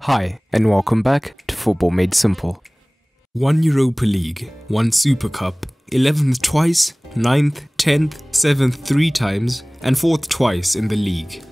Hi, and welcome back to Football Made Simple. One Europa League, one Super Cup, 11th twice, 9th, 10th, 7th three times, and 4th twice in the league.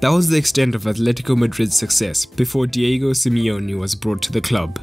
That was the extent of Atletico Madrid's success before Diego Simeone was brought to the club.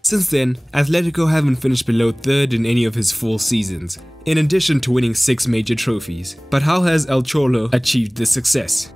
Since then, Atletico haven't finished below 3rd in any of his full seasons, in addition to winning 6 major trophies. But how has El Cholo achieved this success?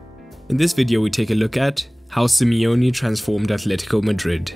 In this video we take a look at how Simeone transformed Atletico Madrid.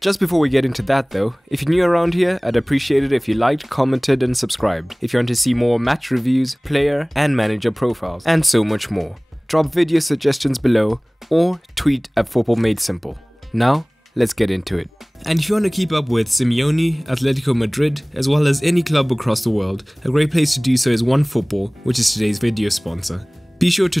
Just before we get into that though, if you're new around here, I'd appreciate it if you liked, commented and subscribed. If you want to see more match reviews, player and manager profiles, and so much more. Drop video suggestions below or tweet at Football Made Simple. Now, let's get into it. And if you want to keep up with Simeone, Atletico Madrid, as well as any club across the world, a great place to do so is OneFootball, which is today's video sponsor. Be sure to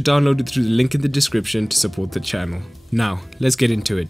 download it through the link in the description to support the channel. Now, let's get into it.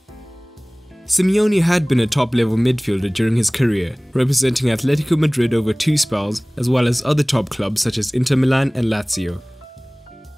Simeone had been a top level midfielder during his career, representing Atletico Madrid over two spells, as well as other top clubs such as Inter Milan and Lazio.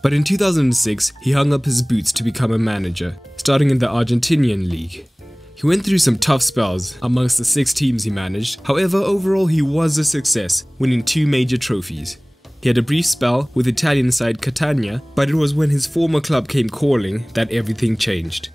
But in 2006, he hung up his boots to become a manager, starting in the Argentinian league. He went through some tough spells amongst the six teams he managed, however overall he was a success, winning two major trophies. He had a brief spell with Italian side Catania, but it was when his former club came calling that everything changed.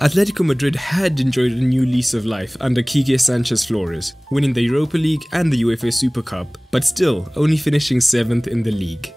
Atletico Madrid had enjoyed a new lease of life under Quique Sanchez Flores, winning the Europa League and the UEFA Super Cup, but still only finishing 7th in the league.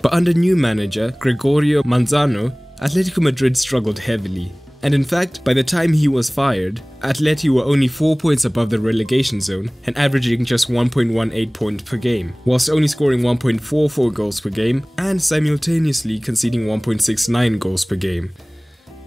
But under new manager Gregorio Manzano, Atletico Madrid struggled heavily, and in fact, by the time he was fired, Atleti were only 4 points above the relegation zone and averaging just 1.18 points per game, whilst only scoring 1.44 goals per game and simultaneously conceding 1.69 goals per game.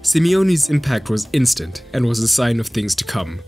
Simeone's impact was instant and was a sign of things to come.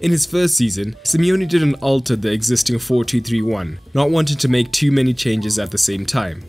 In his first season, Simeone didn't alter the existing 4-2-3-1, not wanting to make too many changes at the same time.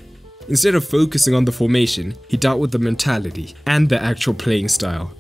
Instead of focusing on the formation, he dealt with the mentality and the actual playing style.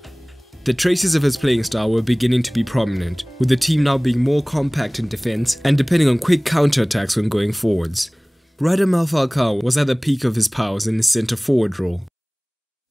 The traces of his playing style were beginning to be prominent, with the team now being more compact in defense and depending on quick counterattacks when going forwards. Radamel Falcao was at the peak of his powers in his centre forward role.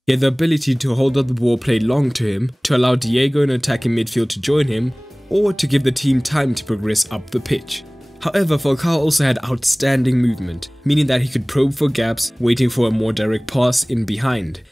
He had the ability to hold up the ball played long to him, to allow Diego in attacking midfield to join him, or to give the team time to progress up the pitch. However, Falcao also had outstanding movement, meaning that he could probe for gaps, waiting for a more direct pass in behind.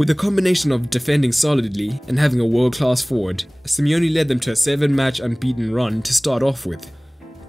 With a combination of defending solidly and having a world-class forward, Simeone led them to a 7-match unbeaten run to start off with.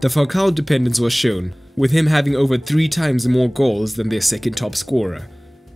The Falcao dependence was shown, with him having over 3 times more goals than their second top scorer.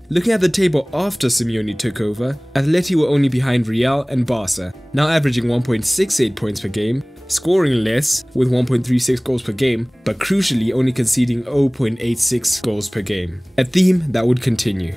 Looking at the table after Simeone took over, Atleti were only behind Real and Barca, now averaging 1.68 points per game, scoring less with 1.36 goals per game, but crucially only conceding 0.86 goals per game, a theme that would continue.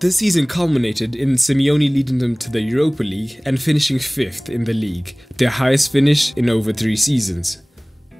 This season culminated in Simeone leading them to the Europa League and finishing 5th in the league, their highest finish in over 3 seasons.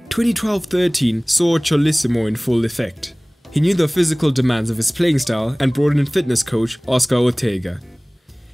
2012-13 saw Cholismo in full effect. He knew the physical demands of his playing style and brought in fitness coach Oscar Ortega.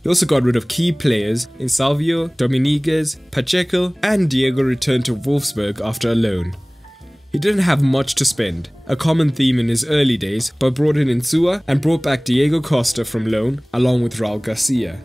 He also got rid of key players in Salvio, Dominguez, Pacheco, and Diego returned to Wolfsburg after a loan. He didn't have much to spend, a common theme in his early days, but brought in Insua and brought back Diego Costa from loan along with Raul Garcia.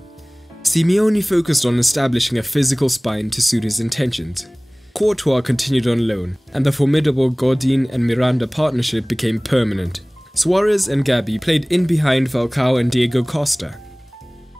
Simeone focused on establishing a physical spine to suit his intentions. Courtois continued on loan, and the formidable Godin and Miranda partnership became permanent. Suarez and Gabi played in behind Falcao and Diego Costa.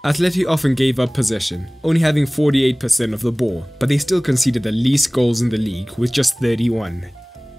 Atleti often gave up possession, only having 48% of the ball, but they still conceded the least goals in the league with just 31.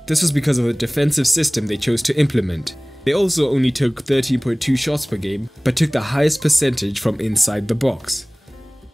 This was because of the defensive system they chose to implement. They also only took 13.2 shots per game, but took the highest percentage from inside the box.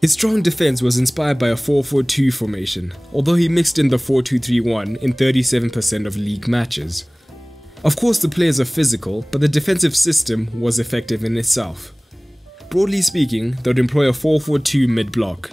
His strong defense was inspired by a 4-4-2 formation, although he mixed in the 4-2-3-1 in 37% of league matches. Of course the players are physical, but the defensive system was effective in itself. Broadly speaking, they would employ a 4-4-2 mid-block.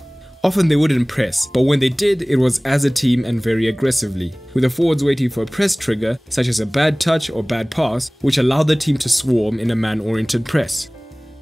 Often they wouldn't press, but when they did, it was as a team and very aggressively, with the forwards waiting for a press trigger, such as a bad touch or bad pass, which allowed the team to swarm in a man-oriented press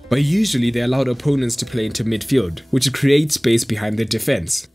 but usually they allowed opponents to play into midfield, which would create space behind their defense.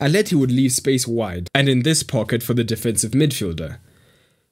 Atleti would leave space wide and in this pocket for the defensive midfielder.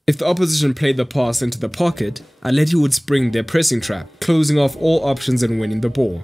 If the opposition played the pass into the pocket, Atleti would spring their pressing trap, closing off all options and winning the ball.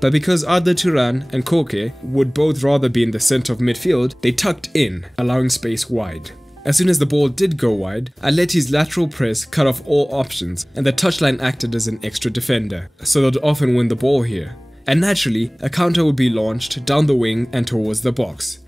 But because Arda Turan and Koke would both rather be in the centre of midfield, they tucked in, allowing space wide. As soon as the ball did go wide, Atleti's lateral press cut off all options, and the touchline acted as an extra defender, so they'd often win the ball here. And naturally, a counter would be launched down the wing and towards the box.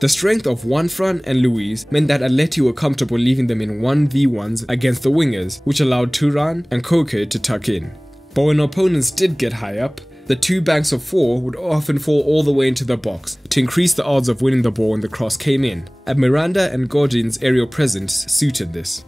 The strength of Juanfran and Luis meant that Atleti were comfortable leaving them in 1v1s against the wingers, which allowed Turan and Koke to tuck in. But when opponents did get high up, the two banks of four would often fall all the way into the box to increase the odds of winning the ball when the cross came in, and Miranda and Godin's aerial presence suited this.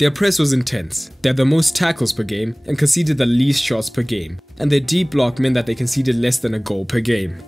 Their press was intense, they had the most tackles per game and conceded the least shots per game, and their deep block meant that they conceded less than a goal per game.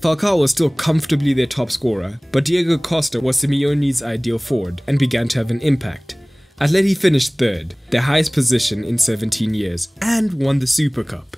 Falcao was still comfortably their top scorer, but Diego Costa was Simeone's ideal forward and began to have an impact. Atleti finished third, their highest position in 17 years, and won the Super Cup.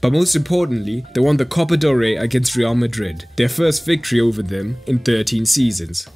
But most importantly, they won the Copa del Rey against Real Madrid, their first victory over them in 13 seasons.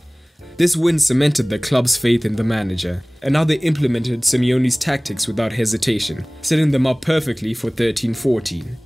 This win cemented the club's faith in the manager, and now they implemented Simeone's tactics without hesitation, setting them up perfectly for 13-14.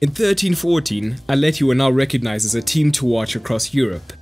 In 13-14, Atleti were now recognized as a team to watch across Europe.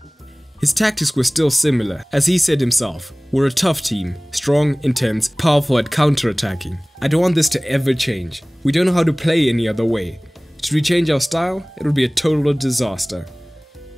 His tactics were still similar, as he said himself, we're a tough team, strong, intense, powerful at counter-attacking. I don't want this to ever change. We don't know how to play any other way. Should we change our style? It would be a total disaster.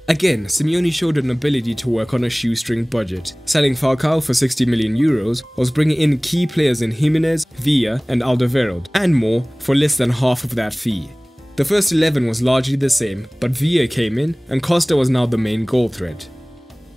Again, Simeone showed an ability to work on a shoestring budget, selling Falcao for 60 million euros, was bringing in key players in Jimenez, Villa and Alderweireld, and more for less than half of that fee. The first 11 was largely the same, but Villa came in and Costa was now the main goal threat.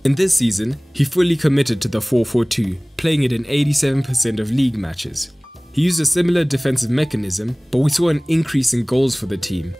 In this season, he fully committed to the 4-4-2, playing it in 87% of league matches. He used a similar defensive mechanism, but we saw an increase in goals for the team.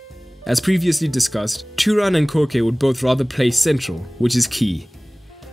As previously discussed, Turan and Koke would both rather play central, which is key.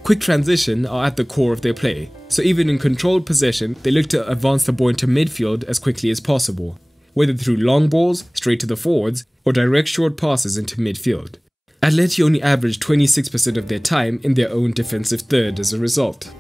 Quick transition are at the core of their play, so even in controlled possession, they look to advance the ball into midfield as quickly as possible, whether through long balls straight to the forwards or direct short passes into midfield. Atleti only averaged 26% of their time in their own defensive third as a result.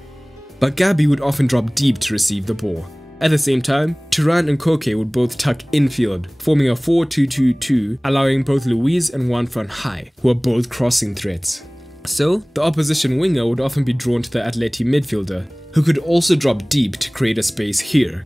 But Gabi would often drop deep to receive the ball. At the same time, Turan and Koke would both tuck infield, forming a 4-2-2-2, allowing both Luis and Juan Juanfran high, who are both crossing threats. So, the opposition winger would often be drawn to the Atleti midfielder, who could also drop deep to create a space here.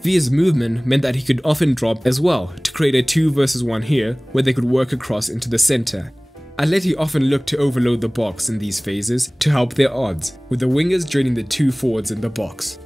Villa's movement meant that he could often drop as well to create a 2 versus 1 here where they could work across into the center, Atleti often looked to overload the box in these phases to help their odds, with the wingers joining the two forwards in the box.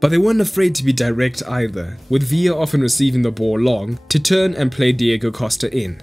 But they weren't afraid to be direct either, with Villa often receiving the ball long to turn and play Diego Costa in.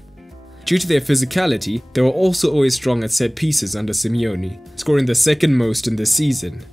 Due to their physicality, they were also always strong at set pieces under Simeone, scoring the second most in the season.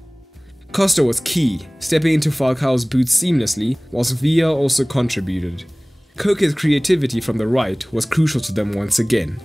Costa was key, stepping into Falcao's boots seamlessly, whilst Villa also contributed. Koke's creativity from the right was crucial to them once again,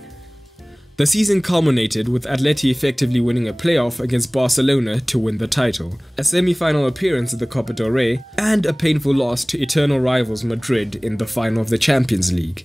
the season culminated with Atleti effectively winning a playoff against Barcelona to win the title, a semi-final appearance at the Copa del Rey, and a painful loss to eternal rivals Madrid in the final of the Champions League.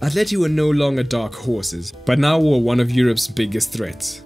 Atleti were no longer dark horses, but now were one of Europe's biggest threats.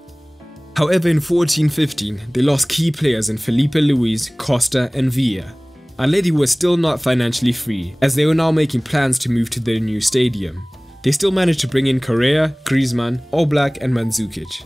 However, in 14-15, they lost key players in Felipe Luis, Costa and Villa. Atleti were still not financially free, as they were now making plans to move to their new stadium. They still managed to bring in Correa, Griezmann, Oblak and Mandzukic.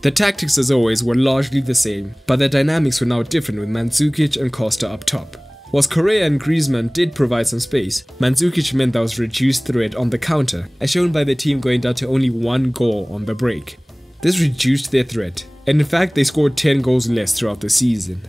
The tactics as always were largely the same, but the dynamics were now different with Mandzukic and Costa up top. Whilst Correa and Griezmann did provide some space, Mandzukic meant there was reduced threat on the counter, as shown by the team going down to only one goal on the break. This reduced their threat, and in fact they scored 10 goals less throughout the season.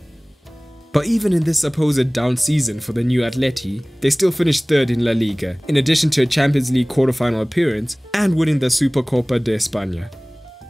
But even in this supposed down season for the new Atleti, they still finished third in La Liga, in addition to a Champions League quarter-final appearance and winning the Supercopa de España.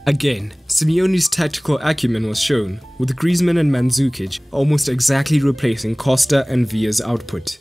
Again, Simeone's tactical acumen was shown, with Griezmann and Mandzukic almost exactly replacing Costa and Villa's output.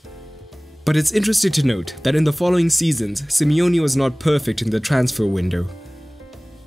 But it's interesting to note that in the following seasons, Simeone was not perfect in the transfer window.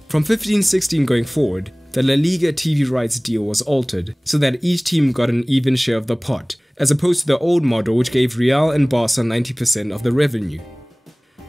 From 15-16 going forward, the La Liga TV rights deal was altered so that each team got an even share of the pot, as opposed to the old model which gave Real and Barca 90% of the revenue.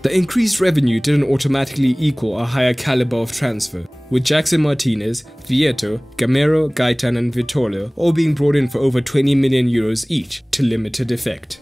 The increased revenue didn't automatically equal a higher caliber of transfer, with Jackson Martinez, Vietto, Gameiro, Gaitan and Vitória all being brought in for over 20 million euros each to limited effect.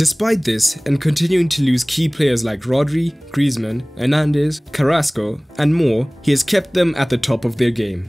Despite this, and continuing to lose key players like Rodri, Griezmann, Hernandez, Carrasco, and more, he has kept them at the top of their game.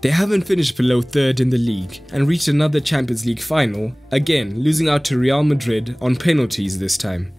They haven't finished below third in the league and reached another Champions League final, again losing out to Real Madrid on penalties this time.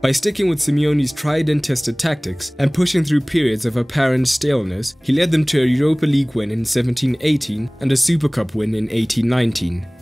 By sticking with Simeone's tried and tested tactics and pushing through periods of apparent staleness, he led them to a Europa League win in 17-18 and a Super Cup win in 18-19.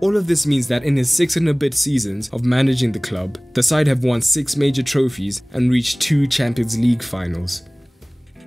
All of this means that in his six and a bit seasons of managing the club, the side have won six major trophies and reached two Champions League finals.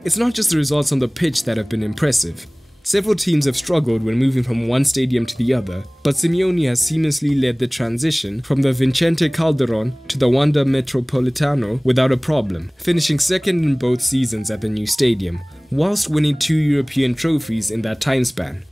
It's not just the results on the pitch that have been impressive. Several teams have struggled when moving from one stadium to the other, but Simeone has seamlessly led the transition from the Vicente Calderon to the Wanda Metropolitano without a problem, finishing second in both seasons at the new stadium, whilst winning two European trophies in that time span.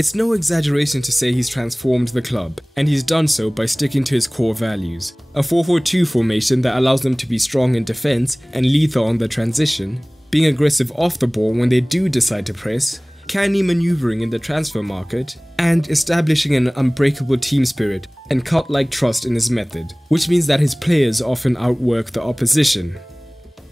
It's no exaggeration to say he's transformed the club, and he's done so by sticking to his core values. A 4-4-2 formation that allows them to be strong in defense and lethal on the transition, being aggressive off the ball when they do decide to press, canny maneuvering in the transfer market, and establishing an unbreakable team spirit and cult-like trust in his method, which means that his players often outwork the opposition.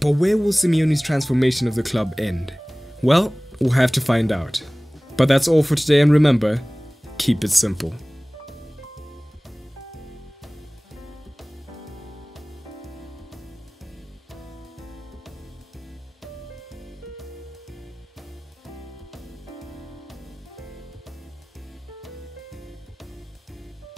But where will Simeone's transformation of the club end? Well, we'll have to find out. But that's all for today and remember, keep it simple.